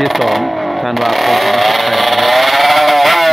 ที่สองธันวาคม2018นะครับ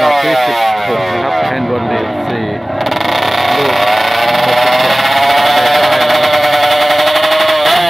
รอบที่ 16 นะครับแฮนด์บอลเลด4ลูก67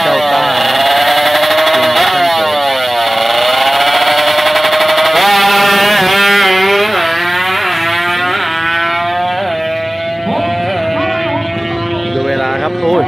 เจ้าต้านะครับทีมช่างโส ดูเวลาครับ โอ้ย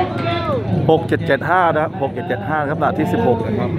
6775 นะครับ 6775ครับหนาที่ 16 นะครับ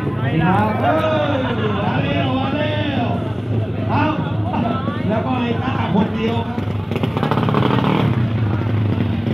แล้วก็ไอ้ต้าคนเดียวครับ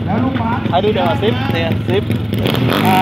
แล้วลูกบาสไอ้ดูเดี๋ยวซิปเนี่ยซิปอ่า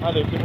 เอาเดี๋ยวซิป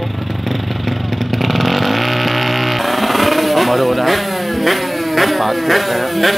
เอามาดูนะครับปาดเจ็ดนะฮะ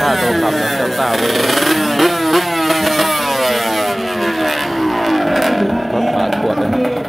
ค่าตัวขับแล้วเจ้าตาไว้เลยรถปาดขวดนะครับ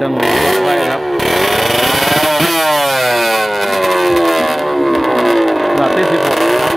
ช่างไว้ครับหลับที่16ครับ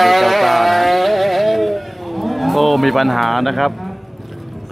ดูเจ้าตานะโอ้ มีปัญหานะครับ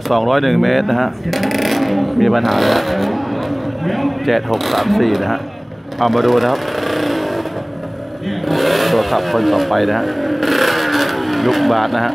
201 เมตรนะฮะ มีปัญหาแล้วเจ็ดหกสามสี่นะฮะ เอามาดูนะครับตัวขับคนต่อไปนะฮะ ยุบบาทนะฮะ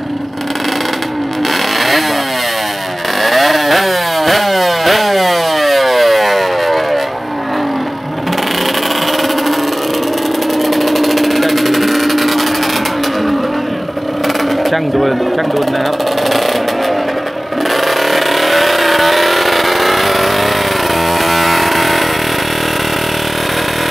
ช่างดุลช่างดุลนะครับ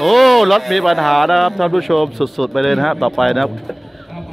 โอ้รถ มีปัญหานะครับท่านผู้ชมสุด ๆ ไปเลยนะฮะต่อไปนะครับ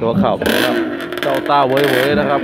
ตัวขับนะครับเจ้าตาเว้ยๆนะครับ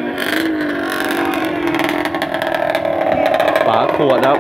ฝาขวดนะครับ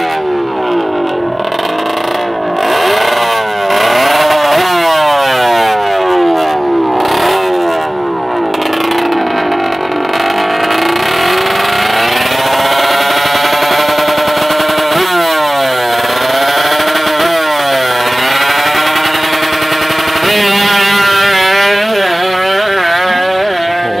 โอ้โห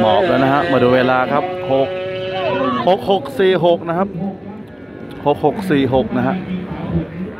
หมอบแล้วนะฮะ มาดูเวลาครับหก หกหกสี่หกนะครับหกหกสี่หกนะฮะ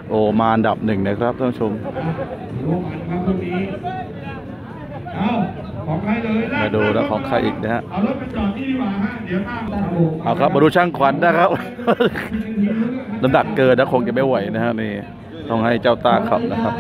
โอ้มาอันดับหนึ่งนะครับท่านผู้ชมดูกันครับตรงนี้เอาของใครเลยลกมาดูแล้วของใครอีกนะฮะเอารถไปจอดนี่ดีกว่าฮะเดี๋ยวหน้าเอาครับมาดูช่างขวัญนะครับน้ำหนักเกินนะคงจะไม่ไหวนะฮะนี่ต้องให้เจ้าตาขับนะครับ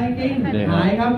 นี่หายครับ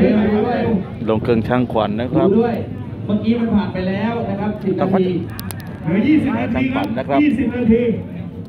ดูด้วยลงเครื่องช่างขวัญนะครับดูด้วยเมื่อกี้มันผ่านไปแล้วนะครับสิบนาที เหลือ20นาทีคช่างปั่นนะครัรับบ20นาที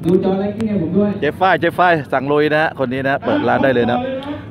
ดูจอแรงกิ้งให้ผมด้วยเจ๊ฝ้ายเจ๊ฝ้ายสั่งลุยนะฮะคนนี้นะเปิดร้านได้เลยนะ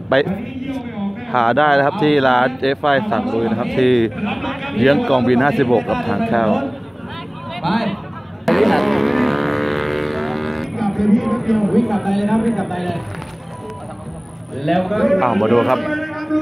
ไปวันนี้เยี่ยวไม่ออกแน่หาได้นะครับที่ร้านเจ๊ฝ้ายสั่งลุยนะครับ ที่เยื้องกองบิน 56 กับทางเข้าไปกลับเลยพี่แป๊บเดียววิ่งกลับไปเลยครับวิ่งกลับไปเลยแล้วก็อ้าวมาดูครับ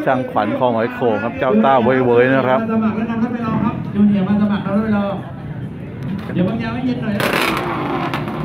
ช่างขวัญคลองหอยโข่งครับเจ้าต้าเว้ยๆนะครับสมัครแล้วนะครับไปรอครับจูเนียร์มาสมัครแล้วไปรอเดี๋ยวบางยาว ให้เย็นหน่อยนะ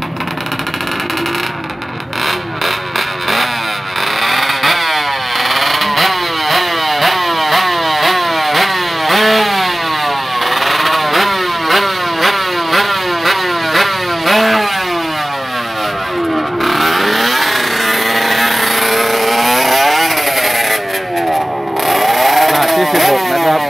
หน้าที่ 16 นะครับ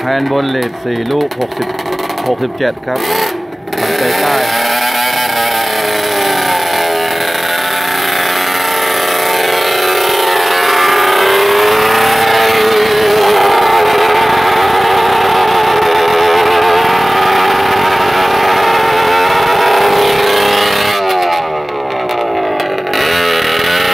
แฮ นด์บนเลด4ลูก 60 67 ครับหลังใจใต้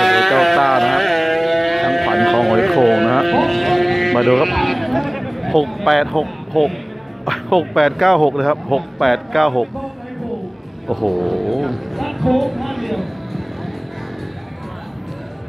มาดูเจ้าต้านะครับช่างขวัญของหอยโข่งนะฮะ มาดูครับหก แปดหกหกหกแปดเก้าหกเลยครับหกแปดเก้าหกโอ้โห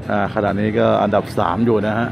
อ่าขณะนี้ก็อันดับสามอยู่นะฮะ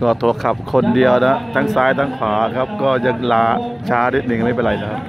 ก็ตัวขับคนเดียวนะ ทั้งซ้ายทั้งขวาครับ ก็ยังลาช้านิดหนึ่งไม่เป็นไรนะครับ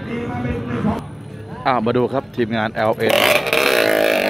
อ่ามาดูครับทีมงาน LN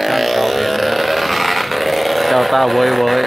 ช่าง LN นะเจ้าต้าเว้ยเว้ย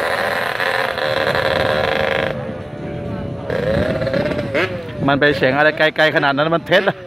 มันไปเฉียงอะไรไกลๆขนาดนั้นมันเท็จนะ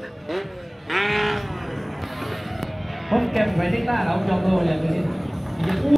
ผมเก็บไว้ที่หน้าเราจองเบอร์ไว้เลย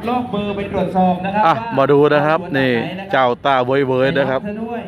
ลอกเบอร์ไปตรวจสอบนะครับอะว่มาดูนะครับนี่ไหะเจ้าต้าเว้ยเว้ยนะครับไปด้วย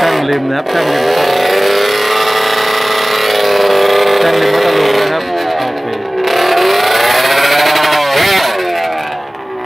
ช่างริมนะครับช่างริมช่างริมพัทลุงนะครับ โอเค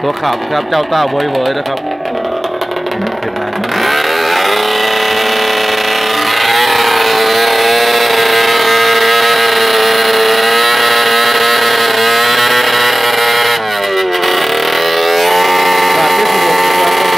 ตัว ขับครับเจ้าต้าเวยเวยนะครับเก็บมาครับลานที่สิบหกนะครับผม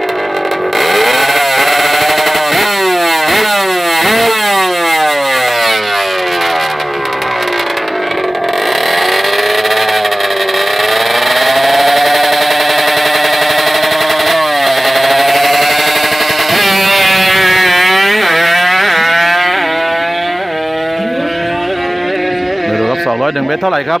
เดี๋ยวดูครับ 201 เม ตรเท่าไหร่ครับ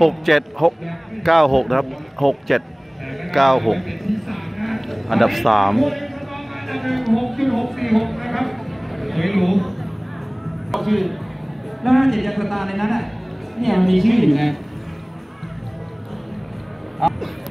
67696 นะครับ 6796 อันดับ3 6.646นะครับไม่รู้ชื่อแล้วห้าเจ็ดยังสตาร์ในนั้นอะเนี่ยมันมีชื่ออยู่ไง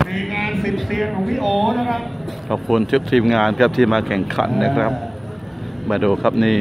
ในงานสิบเซียนของพี่โอนะครับ ขอบคุณทุกทีมงานครับที่มาแข่งขันนะครับ มาดูครับนี่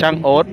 ช่างโอ๊ต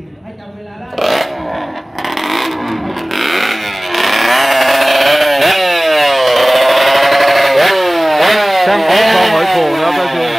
างของคลองหอยโข่งนะครับคือ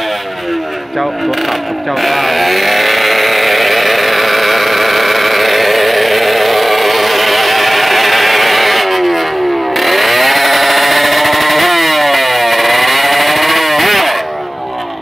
เจ้าตัวขับเจ้าต้า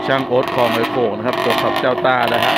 ช่างโอ๊ตคองหอยโข่งนะครับตัวขับเจ้าต้านะฮะ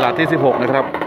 หลากที่ 16 นะครับ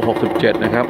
ก 67 นะครับ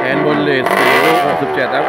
แอนบนเลสสี่ลูก67 ครับ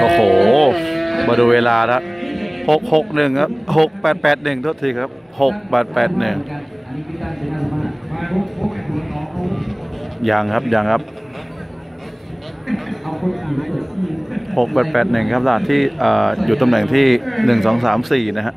โอ้โห มาดูเวลาแล้ว หกหกหนึ่งครับหกแปดแปดหนึ่งทุกทีครับหกแปดแปดหนึ่งอย่างครับอย่างครับหกแปดแปดหนึ่งครับตลาดที่อยู่ตำแหน่งที่หนึ่งสองสามสี่นะฮะ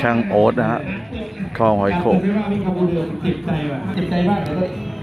ช่างโอ๊ตนะฮะคลองหอยโขง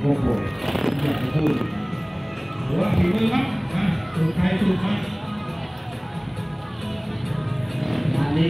โอ้โห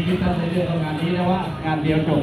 อยากจะพูดหรือว่าฝีมือครับมาสูตรใครสูตรมันงานนี้พี่ตั้งใจเลือกเอางานนี้นะว่างานเดียวจบ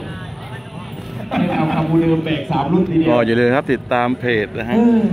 ไม่เอาคำพูดเดิมแบกสามรุ่นทีเดียก็วอย่าลืมครับติดตามเพจนะฮะเออ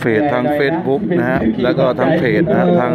เพจทาง Facebook นะฮะแล้วก็ทั้งเพจนะฮะทั้ง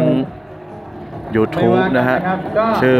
YouTube นะฮะชื่อ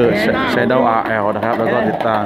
Channel RL นะครับ แล้วก็ติดตาม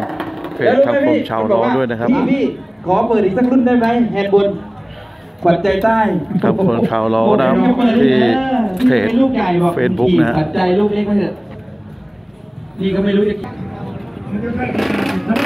เพจทางผมชาวล้อด้วยนะครับพี่พี่ขอเปิดอีกสักรุ่นได้ไหมแฮนด์บน ขวัญใจใต้ครับคนชาวล้อนะครับที่เพจลูกใหญ่บอก Facebook นะฮะขวัญใจลูกเล็กไม่เถอะพี่ก็ไม่รู้จะมันจะได้แล้ว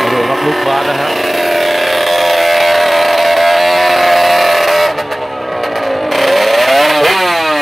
มาดูครับลูกบาสนะฮะ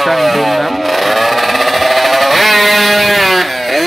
ช่างดุลนะครับช่าง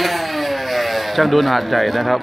ดุลหาดใหญ่นะครับ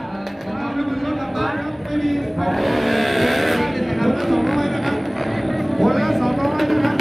คนละสองร้อยนะครับ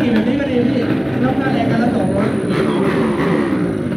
กี่แบบนี้ก็ดีพี่นอกหน้าแรงกันละสองร้อย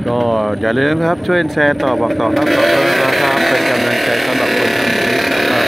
ก็อย่าลืมครับช่วยแชร์ต่อบอกต่อครับต่อเพื่อนนะครับเป็นกำลังใจสำหรับคนทำคลิปนะครับ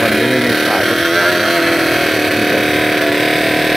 วันนี้ไม่มีสายรถทัวร์นะ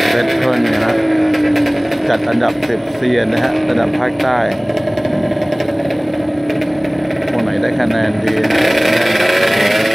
เซตเพิ่นเนี่ยนะ จัดอันดับสิบเซียนนะฮะระดับภาคใต้คนไหนได้คะแนนดีนะได้อันดับดีนะ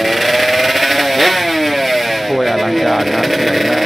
ถ้วยอลังการนะใหญ่มาก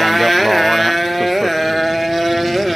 การยกล้อนะฮะสุด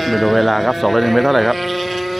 ๆมาดูเวลาครับสองร้อยหนึ่งเมตรเท่าไหร่ครับ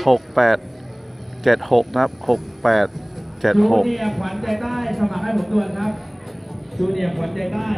หกแปดเจ็ดหกนะครับหกแปดเจ็ดหกจูเนียร์ขวัญใจใต้สมัครให้ผมด่วนครับ จูเนียร์ขวัญใจใต้